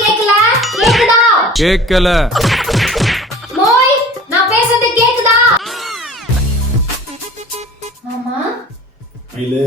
கேக்கல? கேக்குதா? கேட்கல மோய் நான் பேசுறது கேக்குதா? மாமா? மயிலு.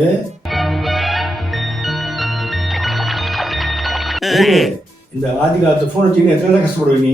இந்த ஆதி காலத்து போன் வச்சுக்கிட்டு எத்தனை கஷ்டப்படுவ நீ?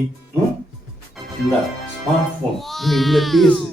இந்த ஸ்மார்ட் போன் நீ இல்ல பேசு.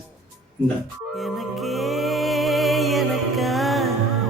இந்த.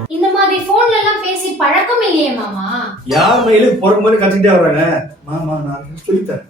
இந்த மாதிரி போன்ல எல்லாம் பேசி பழக்கம் இல்லையே மாமா யார் மயிலு பிறக்கும் போது கத்துக்கிட்டே வர்றாங்க? மாமா நான் சொல்லித்தரேன்.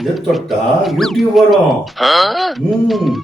இதை தொட்டா யூடியூப் வரும். ம்.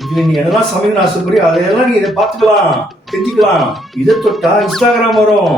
இதுல நீ என்னெல்லாம் சமைக்கணும் ஆசைப்படுறியோ அதையெல்லாம் நீ இதை பார்த்துக்கலாம் தெரிஞ்சுக்கலாம். இதை தொட்டா இன்ஸ்டாகிராம் வரும்.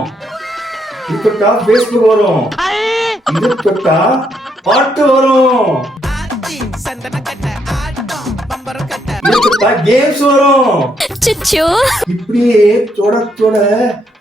இது தொட்டா ஃபேஸ்புக் வரும். இதை தொட்டா பாட்டு வரும். இதை தொட்டா கேம்ஸ் வரும். இப்படியே தொட தொட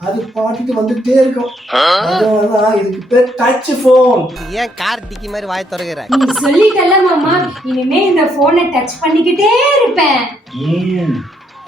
அது பாட்டுட்டு வந்துட்டே இருக்கும். அதனாலதான் இதுக்கு பேர் டச் போன் ஏன் கார் டிக்கி மாதிரி வாய் திறக்கிற? நீ சொல்லிட்டல மாமா இனிமே இந்த போனை டச் பண்ணிக்கிட்டே இருப்பேன்.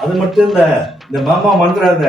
அது மட்டும் இல்ல இந்த மாமா மறந்துடாத.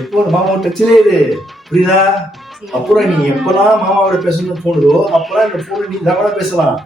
எப்போ மாமா டச்சிலே இரு. புரியுதா? அப்புறம் நீ எப்பெல்லாம் மாமாவோட பேசணும்னு தோணுதோ அப்பெல்லாம் இந்த போன்ல நீ தவறா பேசலாம்.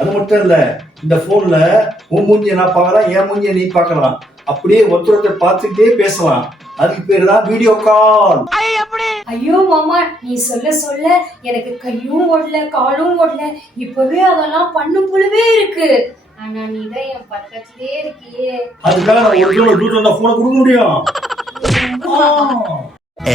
அது மட்டும் இல்ல இந்த போன்ல உன் மூஞ்சிய நான் பார்க்கலாம் என் மூஞ்சிய நீ பார்க்கலாம் அப்படியே ஒருத்தர் ஒருத்தர் பார்த்துக்கிட்டே பேசலாம் அதுக்கு பேர் தான் வீடியோ கால் ஐயோ மாமா நீ சொல்ல சொல்ல எனக்கு கையும் ஓடல காலும் ஓடல. இப்பவே அதெல்லாம் பண்ணும் பொழுவே இருக்கு. ஆனா நீ தான் என் பக்கத்திலே இருக்கியே. அதுக்காக நான் ஒரு கிலோ தூரம் அந்த போனை கொடுக்க முடியும்.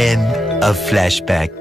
End of flashback.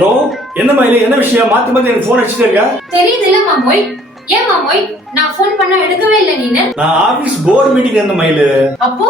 ஹலோ என்ன மயிலு என்ன விஷயம்? மாத்தி மாத்தி எனக்கு போன் அடிச்சுட்டே இருக்க? தெரியுதுல்ல மாமோய். ஏன் மாமோய்? நான் ஃபோன் பண்ணா எடுக்கவே இல்லை நீனு. நான் ஆபீஸ் போர்டு மீட்டிங் இருந்த மயிலு. அப்போ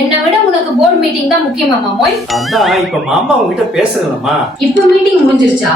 என்னை விட உனக்கு போர்டு மீட்டிங் தான் முக்கியமா மாமோய்? அதான் இப்ப மாமா உங்ககிட்ட பேசுறேன்மா இப்போ மீட்டிங் முடிஞ்சிருச்சா?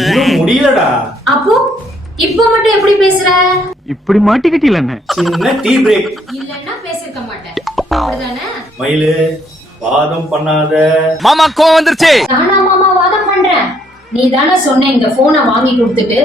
இன்னும் முடியலடா. அப்போ இப்போ மட்டும் எப்படி பேசுற? இப்படி மாட்டிக்கிட்டீல என்ன? சின்ன டீ பிரேக் இல்லன்னா பேசிருக்க மாட்டேன். அப்படிதானே மயிலு வாதம் பண்ணாத. மாமா கோவம் வந்துருச்சு. பண்றேன் நீ தானே சொன்ன இந்த போனை வாங்கி கொடுத்துட்டு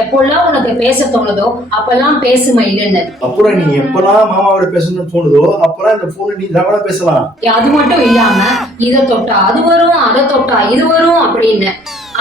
எப்பெல்லாம் உனக்கு பேச தோணுதோ அப்பெல்லாம் பேசு மயிலுன்னு அப்புறம் நீ எப்பெல்லாம் மாமாவோட பேசணும்னு தோணுதோ அப்பெல்லாம் இந்த போன் நீ தவறா பேசலாம். அது மட்டும் இல்லாம இத தொட்டா அது வரும் அதை தொட்டா இது வரும் அப்படின்னு.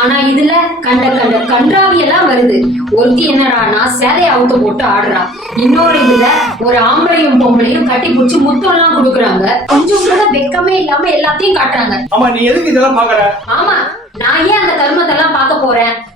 ஆனா இதுல கண்ட கண்ட கன்றாவி எல்லாம் வருது. ஒருத்தி என்னடானா சேலைய அவுத்து போட்டு ஆடுறா. இன்னொரு இதுல ஒரு ஆம்பளையும் பொம்பளையும் கட்டி பிடிச்சி முத்தம் எல்லாம் கொடுக்குறாங்க. கொஞ்சம் கூட வெக்கமே இல்லாம எல்லாத்தையும் காட்டுறாங்க. ஆமா நீ எதுக்கு இதெல்லாம் பாக்குற? ஆமா நான் ஏன்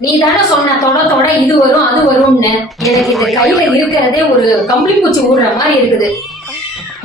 நீ தானே சொன்ன தொட தொட இது வரும் அது வரும்னு. எனக்கு இந்த கையில இருக்கிறதே ஒரு கம்பளி பூச்சி ஊடுற மாதிரி இருக்குது.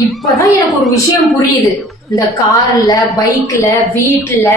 இப்பதான் எனக்கு ஒரு விஷயம் புரியுது. இந்த கார்ல பைக்ல வீட்டுல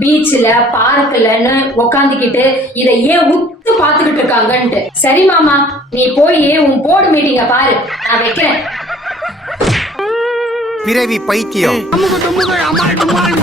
பீச்ல பார்க்லன்னு உக்காந்துக்கிட்டு இதை ஏன் உத்து பாத்துக்கிட்டு இருக்காங்கன்ட்டு. சரி மாமா நீ போய் உன் போர்டு மீட்டிங்க பாரு. நான் வைக்கிறேன். பிறவி பைத்தியம். அமுகு டுமுகள் அமால் டுமால்.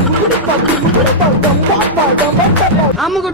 அமுகு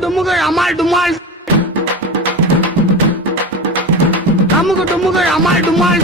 டுமுகள் அமால் டுமால்.